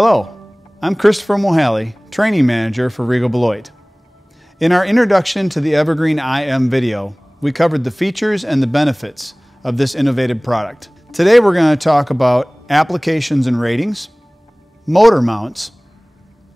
Hello, I'm Christopher Mohally, Training Manager for Regal Beloit. In our introduction to the Evergreen IM video, we covered the features and the benefits of this innovative product. Today we're going to talk about applications and ratings, motor mounts,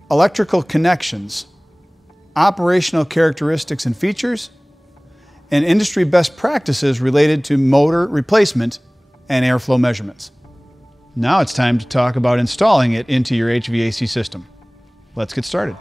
electrical connections, operational characteristics and features, and industry best practices related to motor replacement and airflow measurements. Now it's time to talk about installing it into your HVAC system. Let's get started.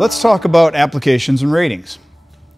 Let's talk about applications and ratings.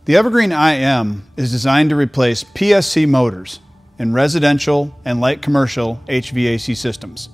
The Evergreen IM is designed to replace PSC motors in residential and light commercial HVAC systems,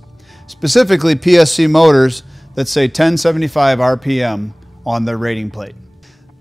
specifically PSC motors that say 1075 RPM on their rating plate.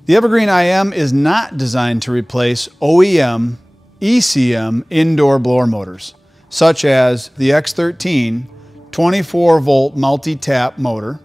The Evergreen IM is not designed to replace OEM ECM indoor blower motors, such as the X13 24 volt multi-tap motor,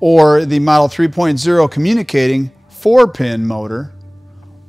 or the Model 3.0 communicating 4-pin motor,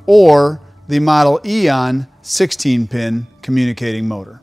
or the Model Eon 16-pin communicating motor.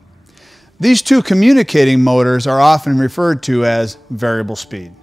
These two communicating motors are often referred to as variable speed.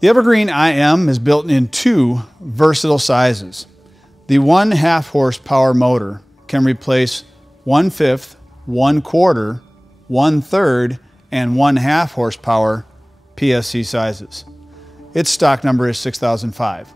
The Evergreen IM is built in two versatile sizes. The 1 half horsepower motor can replace one fifth, 1 quarter, one third, and 1 half horsepower PSC sizes. Its stock number is 6005.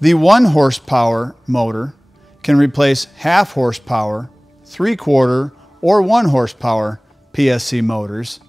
The 1 horsepower motor can replace half horsepower, 3 quarter, or 1 horsepower PSC motors,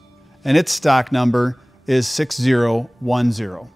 and its stock number is 6010.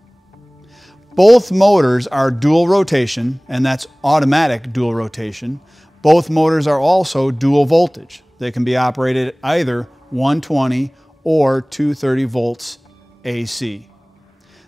Both motors are dual rotation, and that's automatic dual rotation. Both motors are also dual voltage. They can be operated at either 120 or 230 volts AC.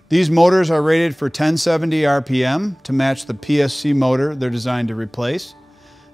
These motors are rated for 1070 RPM to match the PSC motor they're designed to replace.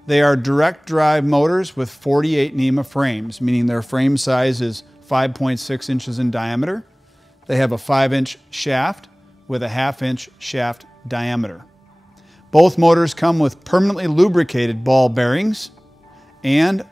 They are direct drive motors with 48 NEMA frames, meaning their frame size is 5.6 inches in diameter. They have a 5 inch shaft with a half inch shaft diameter. Both motors come with permanently lubricated ball bearings and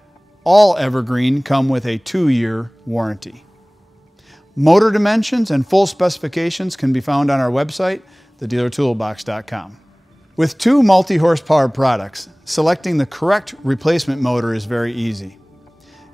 all Evergreen come with a two-year warranty. Motor dimensions and full specifications can be found on our website, thedealertoolbox.com. With two multi-horsepower products, selecting the correct replacement motor is very easy.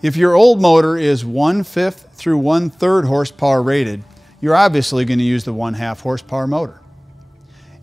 If your old motor is 1 5th through 1 3rd horsepower rated, you're obviously going to use the 1 half horsepower motor.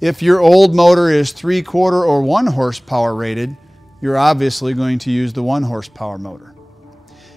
If your old motor is 3 quarter or 1 horsepower rated, you're obviously going to use the 1 horsepower motor.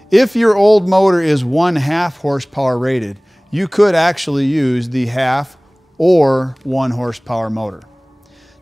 If your old motor is 1 half horsepower rated, you could actually use the half or 1 horsepower motor.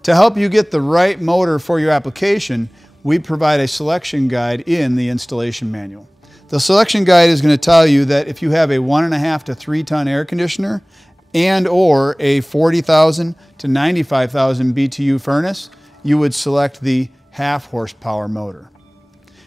To help you get the right motor for your application, we provide a selection guide in the installation manual. The selection guide is going to tell you that if you have a one and a half to three ton air conditioner and or a 40,000 to 95,000 BTU furnace, you would select the half horsepower motor.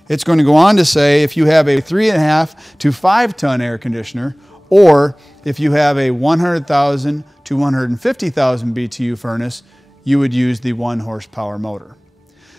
It's going to go on to say if you have a three and a half to five ton air conditioner or if you have a 100,000 to 150,000 BTU furnace, you would use the one horsepower motor.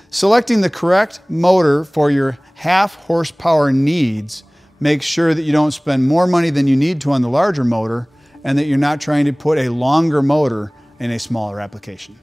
Selecting the correct motor for your half horsepower needs makes sure that you don't spend more money than you need to on the larger motor and that you're not trying to put a longer motor in a smaller application.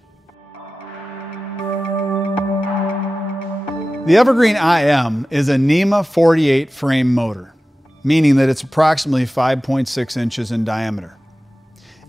The Evergreen IM is a NEMA 48 frame motor, meaning that it's approximately 5.6 inches in diameter.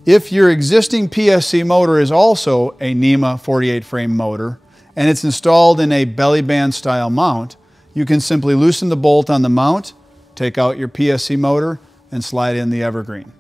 If your existing PSC motor is also a NEMA 48 frame motor, and it's installed in a belly band style mount, you can simply loosen the bolt on the mount, take out your PSC motor, and slide in the Evergreen.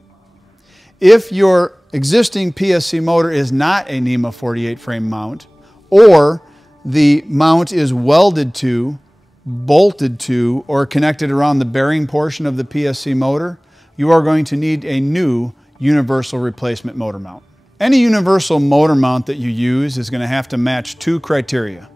If your existing PSC motor is not a NEMA 48 frame mount, or the mount is welded to, bolted to, or connected around the bearing portion of the PSC motor, you are going to need a new universal replacement motor mount. Any universal motor mount that you use is going to have to match two criteria.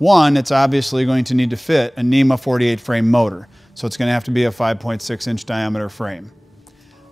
One, it's obviously going to need to fit a NEMA 48 frame motor, so it's going to have to be a 5.6 inch diameter frame.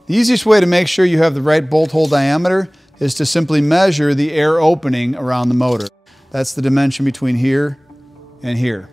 The easiest way to make sure you have the right bolt hole diameter is to simply measure the air opening around the motor. That's the dimension between here and here.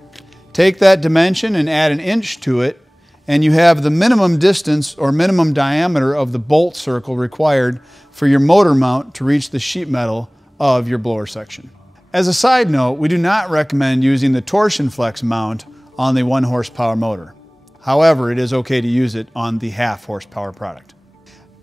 Take that dimension and add an inch to it and you have the minimum distance or minimum diameter of the bolt circle required for your motor mount to reach the sheet metal of your blower section. As a side note, we do not recommend using the torsion flex mount on the one horsepower motor. However, it is okay to use it on the half horsepower product.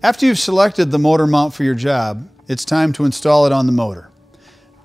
After you've selected the motor mount for your job, it's time to install it on the motor.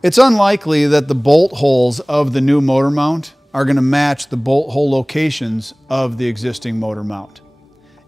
It's unlikely that the bolt holes of the new motor mount are going to match the bolt hole locations of the existing motor mount.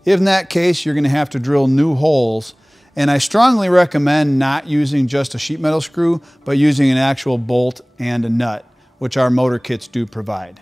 If In that case, you're going to have to drill new holes and I strongly recommend not using just a sheet metal screw, but using an actual bolt and a nut, which our motor kits do provide.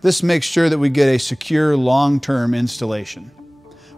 This makes sure that we get a secure long-term installation.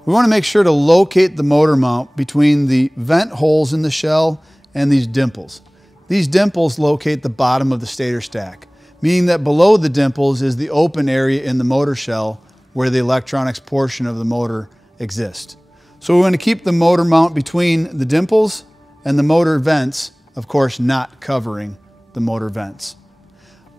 We want to make sure to locate the motor mount between the vent holes in the shell and these dimples. These dimples locate the bottom of the stator stack, meaning that below the dimples is the open area in the motor shell where the electronics portion of the motor exists. So we want to keep the motor mount between the dimples and the motor vents, of course not covering the motor vents.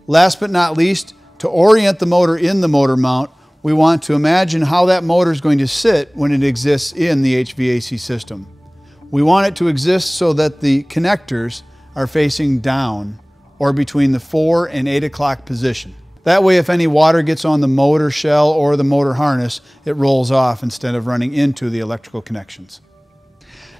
Last but not least, to orient the motor in the motor mount, we want to imagine how that motor is going to sit when it exists in the HVAC system. We want it to exist so that the connectors are facing down or between the 4 and 8 o'clock position. That way, if any water gets on the motor shell or the motor harness, it rolls off instead of running into the electrical connections.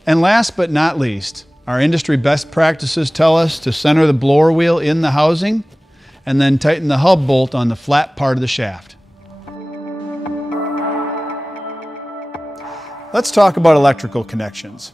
And last but not least, our industry best practices tell us to center the blower wheel in the housing and then tighten the hub bolt on the flat part of the shaft. Let's talk about electrical connections.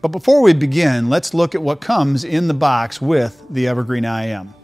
But before we begin, let's look at what comes in the box with the Evergreen IM.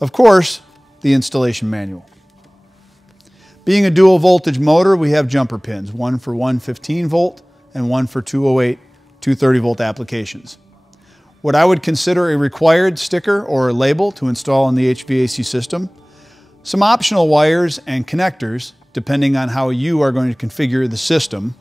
Of course, the installation manual. Being a dual voltage motor, we have jumper pins, one for 115 volt and one for 208, 230 volt applications. What I would consider a required sticker or label to install in the HVAC system, some optional wires and connectors, depending on how you are going to configure the system,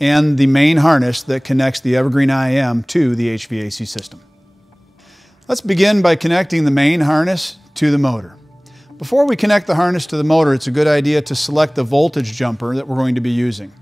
and the main harness that connects the Evergreen IM to the HVAC system. Let's begin by connecting the main harness to the motor. Before we connect the harness to the motor, it's a good idea to select the voltage jumper that we're going to be using.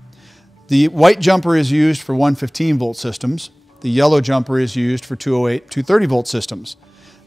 The white jumper is used for 115 volt systems. The yellow jumper is used for 208, 230 volt systems.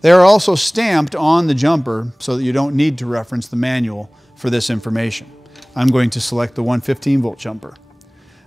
They are also stamped on the jumper so that you don't need to reference the manual for this information. I'm going to select the 115 volt jumper.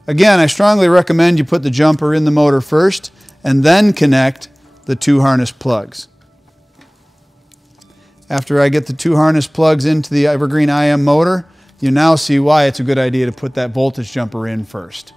Again, I strongly recommend you put the jumper in the motor first and then connect the two harness plugs. After I get the two harness plugs into the Evergreen IM motor, you now see why it's a good idea to put that voltage jumper in first.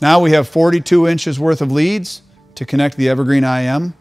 Now we have 42 inches worth of leads to connect the Evergreen IM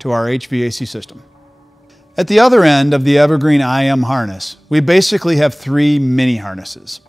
to our HVAC system. At the other end of the Evergreen IM harness, we basically have three mini harnesses.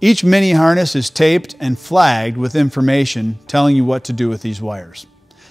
Each mini harness is taped and flagged with information telling you what to do with these wires.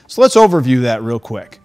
So let's overview that real quick.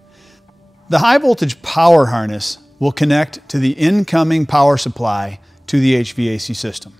The high voltage power harness will connect to the incoming power supply to the HVAC system.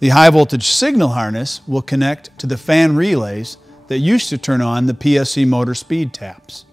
The high voltage signal harness will connect to the fan relays that used to turn on the PSC motor speed taps.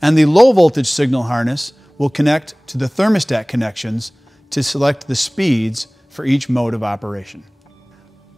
And the low voltage signal harness will connect to the thermostat connections to select the speeds for each mode of operation.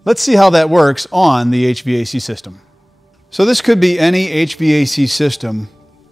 Let's see how that works on the HVAC system. So this could be any HVAC system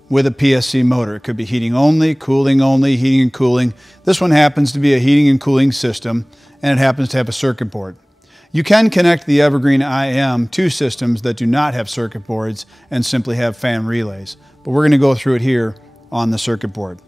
with a PSC motor. It could be heating only, cooling only, heating and cooling. This one happens to be a heating and cooling system, and it happens to have a circuit board. You can connect the Evergreen IM to systems that do not have circuit boards and simply have fan relays, but we're going to go through it here on the circuit board.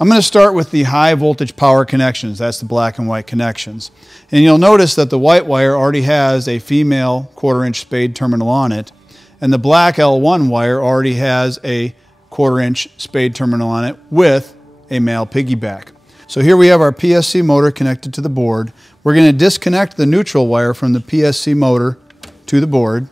I'm going to start with the high voltage power connections. That's the black and white connections. And you'll notice that the white wire already has a female quarter inch spade terminal on it, and the black L1 wire already has a quarter inch spade terminal on it with a male piggyback. So here we have our PSC motor connected to the board. We're going to disconnect the neutral wire from the PSC motor to the board.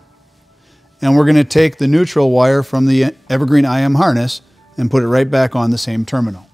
And we're going to take the neutral wire from the Evergreen IM harness and put it right back on the same terminal.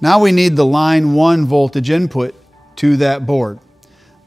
Now we need the line 1 voltage input to that board.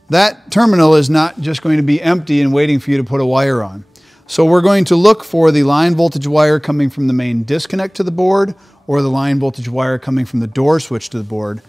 That terminal is not just going to be empty and waiting for you to put a wire on. So we're going to look for the line voltage wire coming from the main disconnect to the board or the line voltage wire coming from the door switch to the board.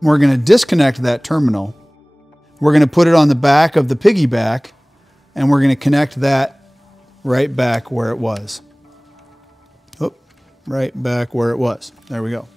We're going to disconnect that terminal. We're going to put it on the back of the piggyback and we're going to connect that right back where it was. Oh, right back where it was. There we go.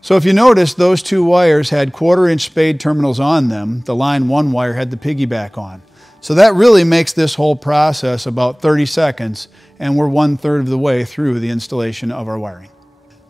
So if you notice, those two wires had quarter inch spade terminals on them. The line one wire had the piggyback on. So that really makes this whole process about 30 seconds and we're one third of the way through the installation of our wiring.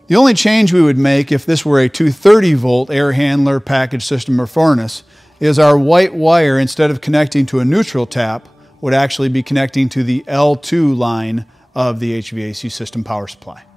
The only change we would make if this were a 230 volt air handler package system or furnace is our white wire instead of connecting to a neutral tap would actually be connecting to the L2 line of the HVAC system power supply.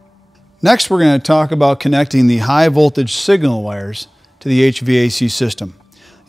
Next we're going to talk about connecting the high voltage signal wires to the HVAC system.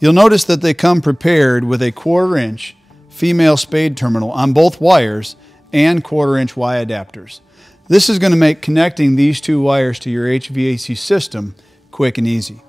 You'll notice that they come prepared with a quarter inch female spade terminal on both wires and quarter inch Y adapters. This is going to make connecting these two wires to your HVAC system quick and easy.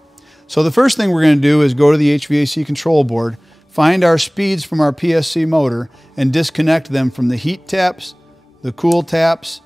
So the first thing we're going to do is go to the HVAC control board, find our speeds from our PSC motor, and disconnect them from the heat taps, the cool taps,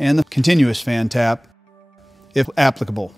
and the continuous fan tap, if applicable.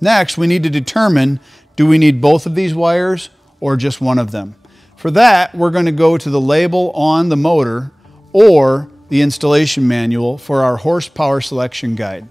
Next, we need to determine do we need both of these wires or just one of them? For that, we're going to go to the label on the motor or the installation manual for our horsepower selection guide.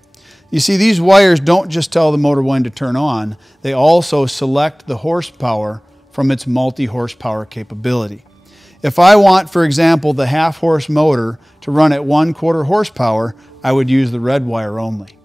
You see, these wires don't just tell the motor when to turn on, they also select the horsepower from its multi-horsepower capability. If I want, for example, the half horse motor to run at one quarter horsepower, I would use the red wire only.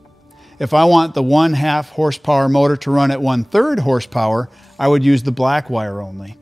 If I want the one half horsepower motor to run at one third horsepower, I would use the black wire only.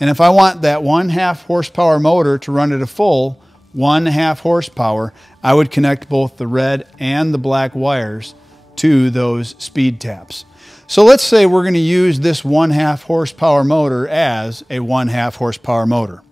And if I want that one half horsepower motor to run at a full one half horsepower, I would connect both the red and the black wires to those speed taps. So let's say we're going to use this one half horsepower motor as a one half horsepower motor.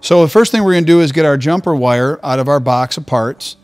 So the first thing we're going to do is get our jumper wire out of our box of parts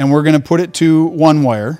and we're going to put it to one wire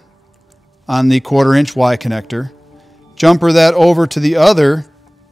on the quarter inch Y connector, jumper that over to the other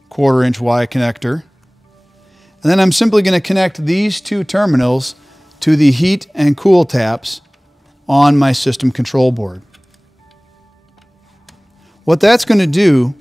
quarter inch Y connector, and then I'm simply going to connect these two terminals to the heat and cool taps on my system control board. What that's going to do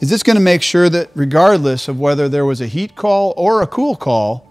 is it's going to make sure that regardless of whether there was a heat call or a cool call,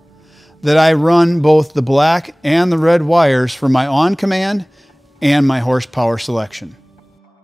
that I run both the black and the red wires for my on command and my horsepower selection.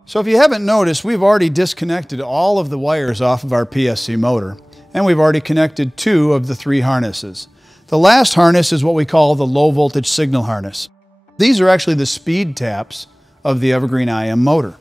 So if you haven't noticed, we've already disconnected all of the wires off of our PSC motor, and we've already connected two of the three harnesses. The last harness is what we call the low voltage signal harness. These are actually the speed taps of the Evergreen IM motor.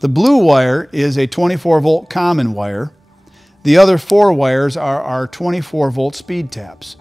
The blue wire is a 24 volt common wire. The other four wires are our 24 volt speed taps.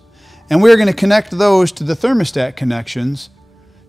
And we're going to connect those to the thermostat connections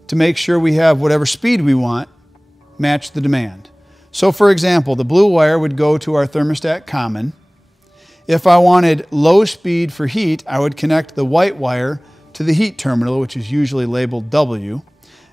to make sure we have whatever speed we want match the demand. So for example, the blue wire would go to our thermostat common. If I wanted low speed for heat, I would connect the white wire to the heat terminal, which is usually labeled W.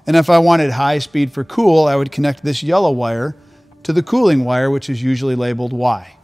And if I wanted high speed for cool, I would connect this yellow wire to the cooling wire, which is usually labeled Y.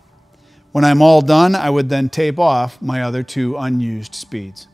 When I'm all done, I would then tape off my other two unused speeds.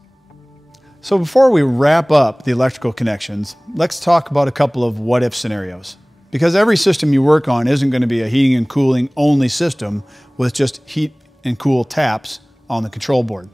So before we wrap up the electrical connections, let's talk about a couple of what-if scenarios. Because every system you work on isn't going to be a heating and cooling only system with just heat and cool taps on the control board.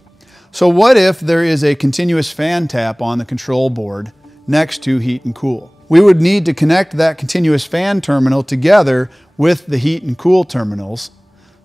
So what if there is a continuous fan tap on the control board next to heat and cool? We would need to connect that continuous fan terminal together with the heat and cool terminals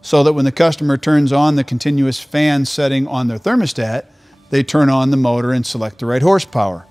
so that when the customer turns on the continuous fan setting on their thermostat, they turn on the motor and select the right horsepower.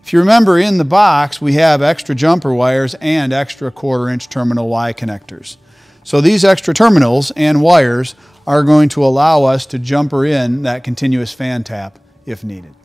If you remember in the box, we have extra jumper wires and extra quarter inch terminal Y connectors. So these extra terminals and wires are going to allow us to jumper in that continuous fan tap if needed.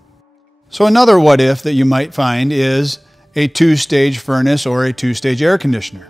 So another what if that you might find is a two-stage furnace or a two-stage air conditioner.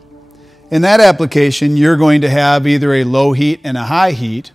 In that application, you're going to have either a low heat and a high heat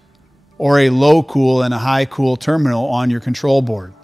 or a low cool and a high cool terminal on your control board.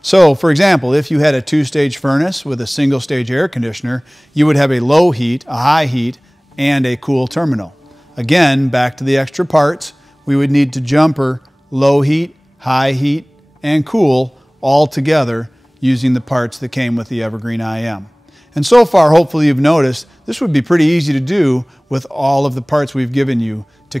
So, for example, if you had a two-stage furnace with a single-stage air conditioner, you would have a low heat, a high heat, and a cool terminal. Again, back to the extra parts, we would need to jumper low heat, high heat, and cool all together using the parts that came with the Evergreen IM. And so far, hopefully you've noticed, this would be pretty easy to do with all of the parts we've given you to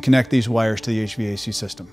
connect these wires to the HVAC system.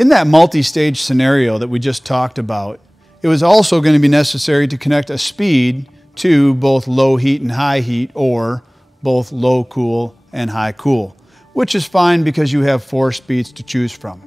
In that multi-stage scenario that we just talked about, it was also going to be necessary to connect a speed to both low heat and high heat or both low cool and high cool, which is fine because you have four speeds to choose from.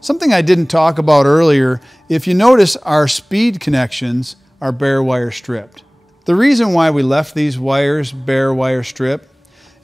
Something I didn't talk about earlier, if you notice our speed connections are bare wire stripped. The reason why we left these wires bare wire strip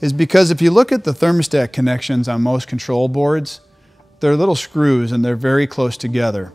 is because if you look at the thermostat connections on most control boards, they're little screws and they're very close together.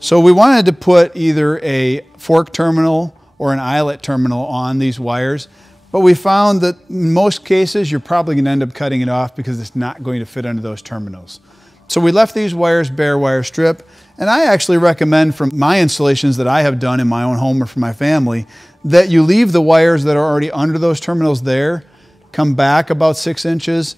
So we wanted to put either a fork terminal or an eyelet terminal on these wires, but we found that in most cases you're probably going to end up cutting it off because it's not going to fit under those terminals. So we left these wires bare wire strip, and I actually recommend from my installations that I have done in my own home or for my family that you leave the wires that are already under those terminals there, come back about six inches,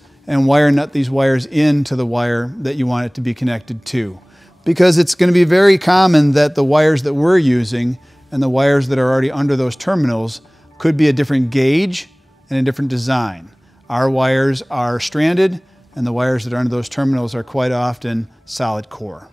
and wire nut these wires into the wire that you want it to be connected to. Because it's going to be very common that the wires that we're using and the wires that are already under those terminals could be a different gauge and a different design. Our wires are stranded and the wires that are under those terminals are quite often solid core.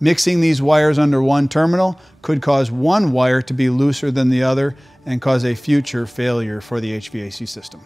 Mixing these wires under one terminal could cause one wire to be looser than the other and cause a future failure for the HVAC system.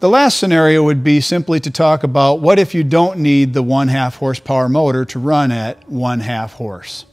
The last scenario would be simply to talk about what if you don't need the one half horsepower motor to run at one half horse.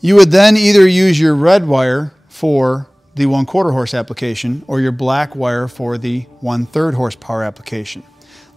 You would then either use your red wire for the one quarter horse application or your black wire for the one third horsepower application.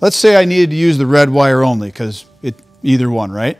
Let's say I needed to use the red wire only because it either one, right?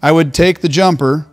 I would take the jumper,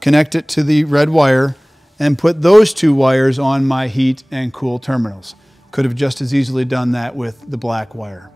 connect it to the red wire, and put those two wires on my heat and cool terminals. Could have just as easily done that with the black wire.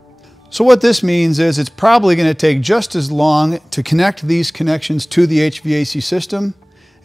So what this means is it's probably going to take just as long to connect these connections to the HVAC system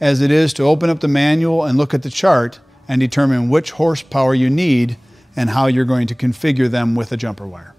as it is to open up the manual and look at the chart and determine which horsepower you need and how you're going to configure them with a jumper wire.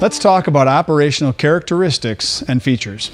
Let's talk about operational characteristics and features.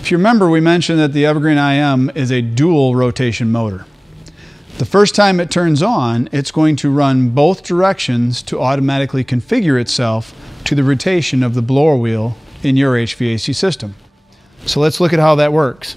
If you remember, we mentioned that the Evergreen IM is a dual rotation motor. The first time it turns on, it's going to run both directions to automatically configure itself to the rotation of the blower wheel in your HVAC system. So let's look at how that works.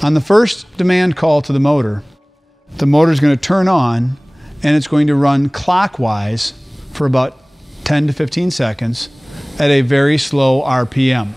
On the first demand call to the motor, the motor is going to turn on and it's going to run clockwise for about 10 to 15 seconds at a very slow RPM.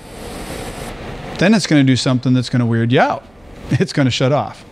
Then it's going to do something that's going to weird you out. It's going to shut off.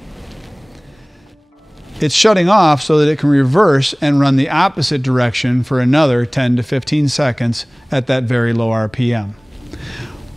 It's shutting off so that it can reverse and run the opposite direction for another 10 to 15 seconds at that very low RPM.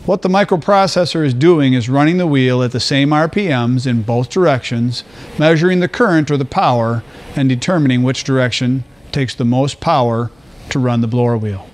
What the microprocessor is doing is running the wheel at the same RPMs in both directions, measuring the current or the power, and determining which direction takes the most power to run the blower wheel.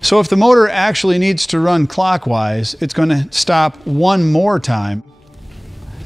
So if the motor actually needs to run clockwise, it's going to stop one more time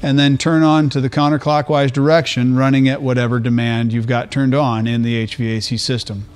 and then turn on to the counterclockwise direction, running at whatever demand you've got turned on in the HVAC system.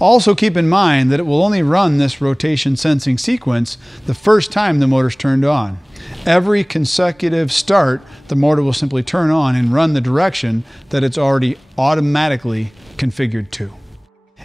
Also keep in mind that it will only run this rotation sensing sequence the first time the motor is turned on. Every consecutive start, the motor will simply turn on and run the direction that it's already automatically configured to.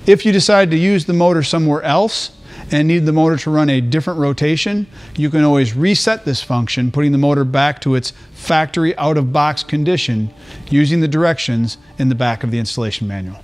If you decide to use the motor somewhere else and need the motor to run a different rotation, you can always reset this function, putting the motor back to its factory out-of-box condition using the directions in the back of the installation manual.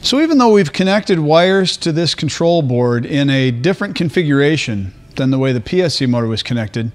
So even though we've connected wires to this control board in a different configuration than the way the PSC motor was connected,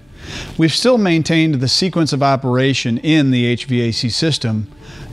we've still maintained the sequence of operation in the HVAC system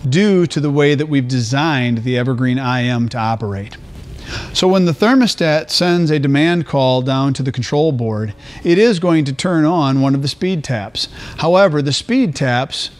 due to the way that we've designed the Evergreen IM to operate. So when the thermostat sends a demand call down to the control board, it is going to turn on one of the speed taps. However, the speed taps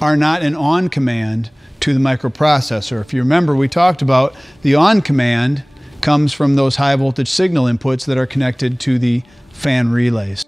are not an on command to the microprocessor. If you remember, we talked about the on command comes from those high voltage signal inputs that are connected to the fan relays.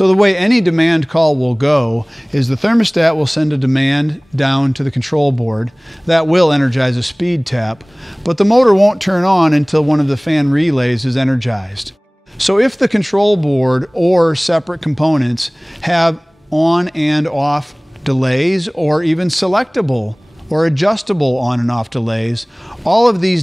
So the way any demand call will go is the thermostat will send a demand down to the control board. That will energize a speed tap, but the motor won't turn on until one of the fan relays is energized. So if the control board or separate components have on and off delays or even selectable or adjustable on and off delays, all of these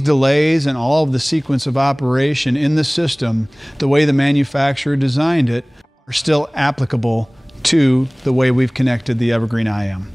delays and all of the sequence of operation in the system, the way the manufacturer designed it, are still applicable to the way we've connected the Evergreen IM.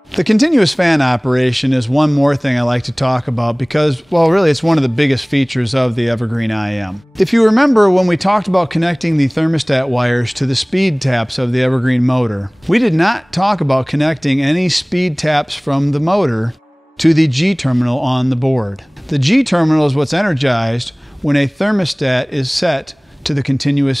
The continuous fan operation is one more thing I like to talk about because, well, really it's one of the biggest features of the Evergreen IM. If you remember when we talked about connecting the thermostat wires to the speed taps of the Evergreen motor, we did not talk about connecting any speed taps from the motor to the G terminal on the board. The G terminal is what's energized when a thermostat is set to the continuous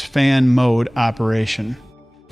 fan mode operation.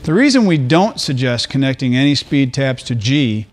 The reason we don't suggest connecting any speed taps to G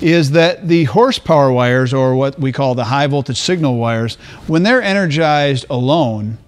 is that the horsepower wires, or what we call the high voltage signal wires, when they're energized alone,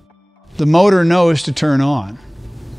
the motor knows to turn on.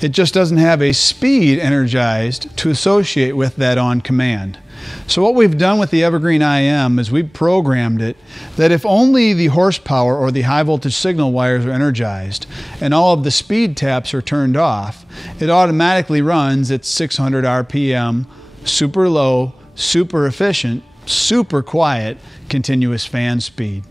It just doesn't have a speed energized to associate with that on command. So what we've done with the Evergreen IM is we've programmed it that if only the horsepower or the high voltage signal wires are energized and all of the speed taps are turned off, it automatically runs at 600 RPM, super low, super efficient, super quiet continuous fan speed.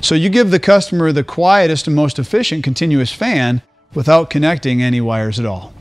So you give the customer the quietest and most efficient continuous fan without connecting any wires at all.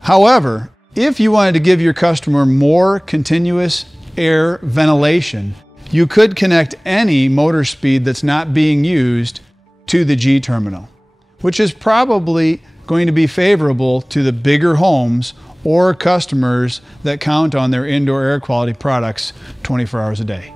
However, if you wanted to give your customer more continuous air ventilation, you could connect any motor speed that's not being used to the G terminal, which is probably going to be favorable to the bigger homes or customers that count on their indoor air quality products 24 hours a day.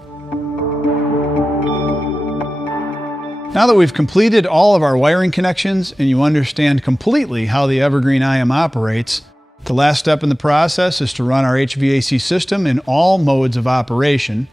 Now that we've completed all of our wiring connections and you understand completely how the Evergreen IM operates, the last step in the process is to run our HVAC system in all modes of operation,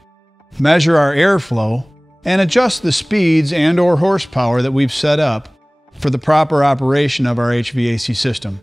measure our airflow, and adjust the speeds and or horsepower that we've set up for the proper operation of our HVAC system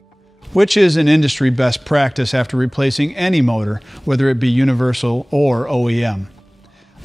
which is an industry best practice after replacing any motor, whether it be universal or OEM.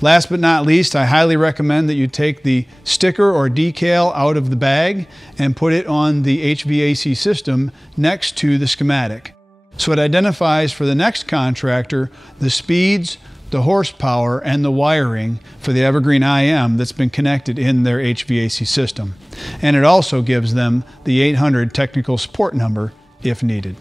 Last but not least, I highly recommend that you take the sticker or decal out of the bag and put it on the HVAC system next to the schematic. So it identifies for the next contractor the speeds, the horsepower, and the wiring for the Evergreen IM that's been connected in their HVAC system. And it also gives them the 800 technical support number if needed.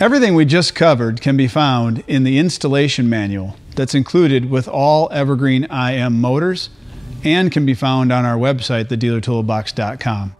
Everything we just covered can be found in the installation manual that's included with all Evergreen IM motors and can be found on our website, thedealertoolbox.com.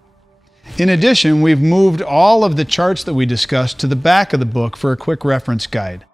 In addition, we've moved all of the charts that we discussed to the back of the book for a quick reference guide.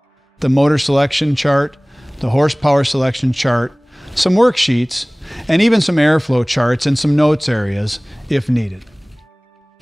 The motor selection chart, the horsepower selection chart, some worksheets, and even some airflow charts and some notes areas if needed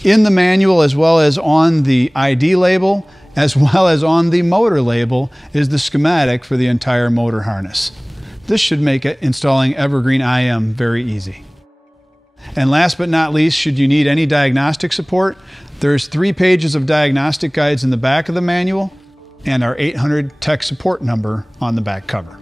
in the manual as well as on the ID label as well as on the motor label is the schematic for the entire motor harness. This should make installing Evergreen IM very easy. And last but not least, should you need any diagnostic support, there's three pages of diagnostic guides in the back of the manual and our 800 tech support number on the back cover.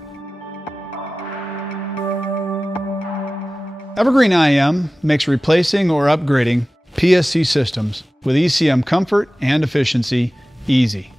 Evergreen IM makes replacing or upgrading PSC systems with ECM comfort and efficiency easy.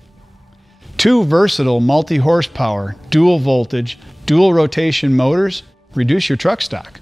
Two versatile multi-horsepower, dual voltage, dual rotation motors reduce your truck stock.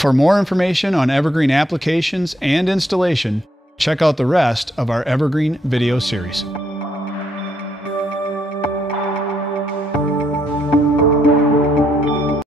For more information on Evergreen applications and installation, check out the rest of our Evergreen video series.